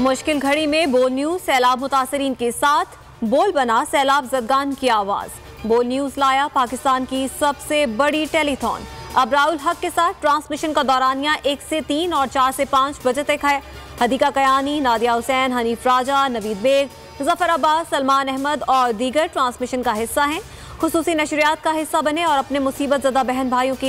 मुश्किल घड़ी में बोल न्यूज़ सैलाब मुतासरीन के साथ बोल बना सैलाब जदगान की आवाज़। बोल न्यूज़ लाया पाकिस्तान की सबसे बड़ी टेलीथॉन। अब राहुल हक के साथ ट्रांसमिशन का दौरानिया एक से तीन और चार से पाँच बजे तक है। हदीका कयानी, नादिया हुसैन, हनीफ राजा, नवीद बेग, ज़फ़र अब्बास, सलमान अहमद और दीगर ट्रांसमिशन का हिस्सा हैं। खसूसी नशरियात का हिस्सा बने और अपने मुसीबत ज़दा बहन भाइयों की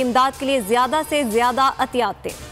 इमदाद के लिए ज़्यादा से ज़्यादा अतियात दें।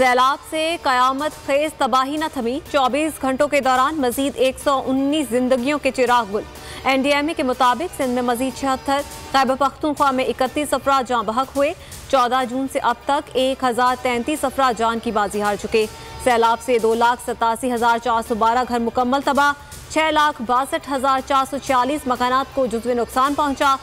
सैलाब से कयामत खेज तबाही न थमी। 24 घंटों के दौरान मजीद 119 जिंदगियों के चिराग गुल एनडीएमए के मुताबिक सिंध में मजीद छिहत्तर, खैबर पख्तूनख्वा में इकतीस अफराज जहाँ बहक हुए। चौदह जून से अब तक एक हज़ार तैंतीस अफराज जान की बाजी हार चुके। सैलाब से दो लाख सतासी हज़ार चार सौ बारह घर मुकम्मल तबाह। छह लाख बासठ हज़ार चार सौ छियालीस मकान को जुजवी नुकसान पहुँचा।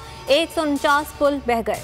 एक सौ उनचास पुल बह गए।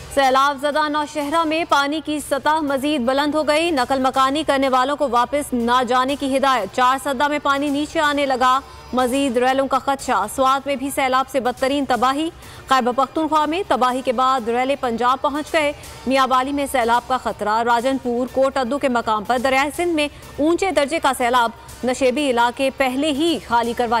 सैलाब जदा नौशहरा में पानी की सतह मजीद बुलंद हो गई। नकल मकानी करने वालों को वापस न जाने की हिदायत। चार सदा में पानी नीचे आने लगा। मजीद रैलों का खदशा। स्वाद में भी सैलाब से बदतरीन तबाही। खैबर पख्तूनख्वा में तबाही के बाद रैले पंजाब पहुँच गए। मियाबाली में सैलाब का खतरा। राजनपुर, कोट अद्दू के मकाम पर दरियाए सिंध में ऊँचे दर्जे का सैलाब नशेबी इलाके पहले ही खाली करवा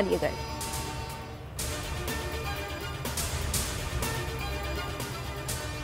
लिए गए।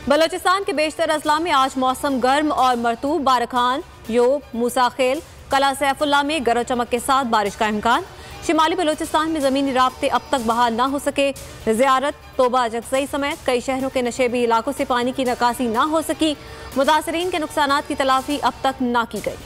बलोचिस्तान के बेशतर अजला में आज मौसम गर्म और मरतूब। बारखान योग मूसाखेल कला सैफुल्ला में गरज चमक के साथ बारिश का इम्कान। शिमाली बलोचिस्तान में जमीनी रबते अब तक बहाल ना हो सके। जियारत, तोबा, जगजई समेत कई शहरों के नशेबी इलाकों से पानी की निकासी ना हो सकी। मुतासरीन के नुकसान की तलाफी अब तक ना की गई।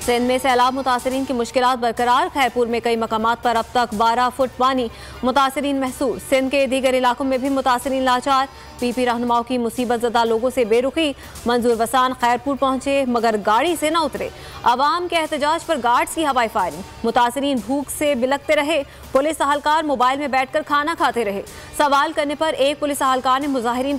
सिंध में सैलाब मुतासरीन की मुश्किल बरकरार। खैरपुर में कई मकाम पर अब तक 12 फुट पानी मुतासरीन महसूस। सिंध के दीगर इलाकों में भी मुतासरीन लाचार। पी पी रहनुमाओं की मुसीबत जदा लोगों से बेरुखी। मंजूर वसान खैरपुर पहुँचे, मगर गाड़ी से न उतरे। आवाम के एहतजाज पर गार्ड्स की हवाई फायरिंग। मुतासरीन भूख से बिलकते रहे। पुलिस अहलकार मोबाइल में बैठकर खाना खाते रहे। सवाल करने पर एक पुलिस अहलकार ने मुजाहरीन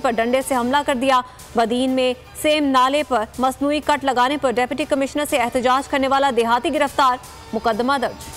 पर डंडे से हमला कर दिया। बदीन में सेम नाले पर मसनू कट लगाने पर डेप्यूटी कमिश्नर से एहतजाज करने वाला देहाती गिरफ़्तार। मुकदमा दर्ज।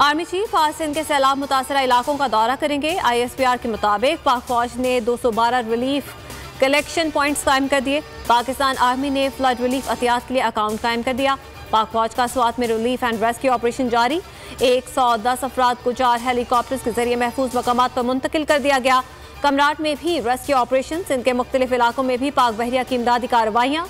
आर्मी चीफ आज सिंध के सैलाब मुतासर इलाकों का दौरा करेंगे। आईएसपीआर के मुताबिक पाक फौज ने 212 रिलीफ कलेक्शन पॉइंट्स कायम कर दिए। पाकिस्तान आर्मी ने फ्लड रिलीफ एहतियात के लिए अकाउंट कायम कर दिया। पाक फौज का स्वात में रिलीफ एंड रेस्क्यू ऑपरेशन जारी। एक सौ दस अफराद को चार हेलीकॉप्टर्स के ज़रिए महफूज मकाम पर मुंतकिल कर दिया गया। कमराट में भी रेस्क्यू ऑपरेशन सिंध के मुख्तलिफ़ इलाकों में भी पाक बहरिया की इमदादी कार्रवाइयाँ।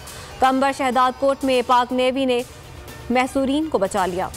कंबर शहदाद कोट में पाक नेवी ने महसूरीन को बचा लिया।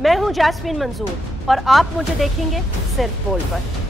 मैं हूँ जैस्मिन मंजूर और आप मुझे देखेंगे सिर्फ़ बोल पर।